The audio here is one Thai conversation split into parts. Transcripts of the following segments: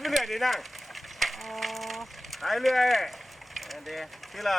ไปเรื่อยดีนั่งอ๋อขายเรื่อยเดี๋ยวที่เรา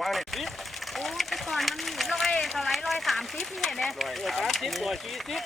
วางนี่สิบโอ้แต่ก่อนมันร้อยเท่าไหรร้อยสามสิบนี่เห็นไหมร้อยตัวสาสามมสิบตัวสี่สิบ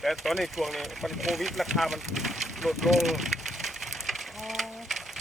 แต่ตอนนี้ช่วงนี้มันโควิดราคามันลดลงอ๋อ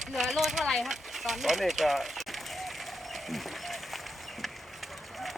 เหลือโลเท่าไหร่ครับตอนตนี้อนนี้ก็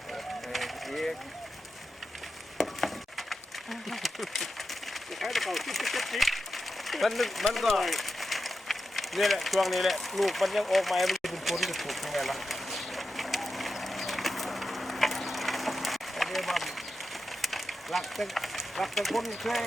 เอ่ออีกขายตะเก่าสิบสิบเจ็ดสิบ มันมันก็นี่แหละช่วงนี้แหละลูกมันยังออกมามันเป็นคนที่ถูกยังไงล่ะอันนี้ว่ารักแต่รักแต่คนเคย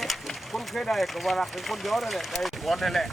คนเคยได้ก็ว่ารักแต่คนเดียวนั่นแหละได้ก่อนนั่นแหละ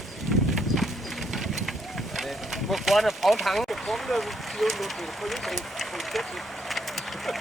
อันนี้เมื่อก่อนน่ะเผาถังผมเลยยืนดูสิเขายังไปไปเช็ดอีก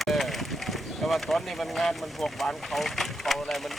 เออแต่ว่าตอนนี้มันงานมันพวกบ้านเขาเขาอะไรมัน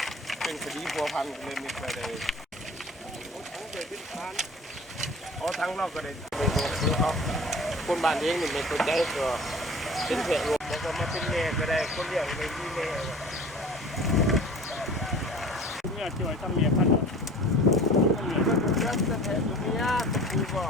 เป็นคดีพัวพันเลยไม่เคยได้ ของเด็กเป็นทานเอาทั้งเราก็ได้ไปดูคือเอาคนบ้านเองนี่ไม่เข้าใจก็เป็นแผลรวมแล้วก็มาเป็นแม่ก็ได้คนเลี้ยงไม่มีแม่เนี่ยจ่อยทำเมียพันธุ์เลี้ยงก็เลี้ยงแต่แผลอยู่เมียกูก็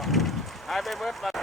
หายไปเบิดวัน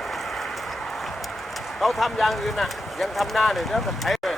เขาทำอย่างอื่นน่ะ ยังทำหน้าเลยแล้วก็ไถเลย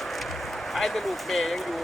ไถแต่ลูกแม่ยังอยู่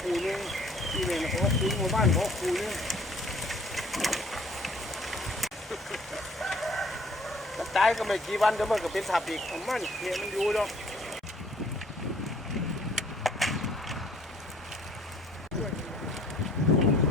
คูนึง ที่เนี่ยเขาคูหมู่บ้านเขาคูนึงมันตายก็ไม่กี่วันเดี๋ยวมันก็เป็นทับอีกของมันเนี่ยมันอยู่ดอก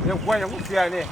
เดี๋ยวควายอย่างพวกเสียนี่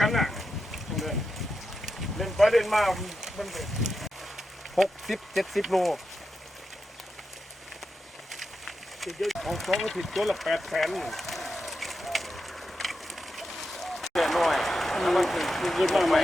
กันน่ะ เล่นไปเล่นมา มันหกสิบเจ็ดสิบโลติดเยอะของสองอาทิตย์ตัวละแปดแสนเสียน้อยมันคือเยอะมากไหม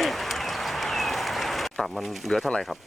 ตับมันเหลือเท่าไหร่ครับ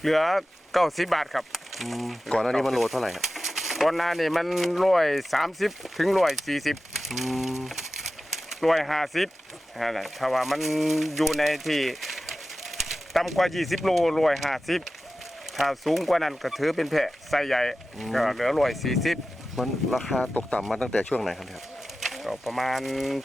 เหลือเก้าสิบบาทครับอืมก่อนหน้านี้มันโลเท่าไหร่ครับ ก่อนหน้านี่มันร้อยสามสิบถึงร้อยสี่สิบอืมร้อยห้าสิบอะไรถ้าว่ามันอยู่ในที่ ต่ำกว่ายี่สิบโลร้อยห้าสิบถ้าสูงกว่านั้นก็ถือเป็นแพะไซส์ใหญ่ก็เหลือร้อยสี่สิบมันราคาตกต่ำมาตั้งแต่ช่วงไหนครับเนี่ยก็ประมาณ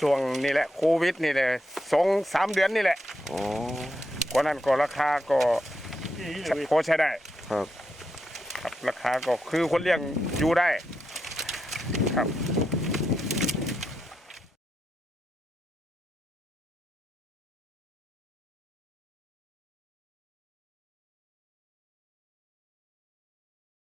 ช่วงนี้แหละโควิดนี่แหละสองสามเดือนนี่แหละอ๋อก่อนนั้นก็ราคาก็ที่เลยพอใช้ได้ครับ ครับราคาก็คือคนเลี้ยงอยู่ได้ ครับ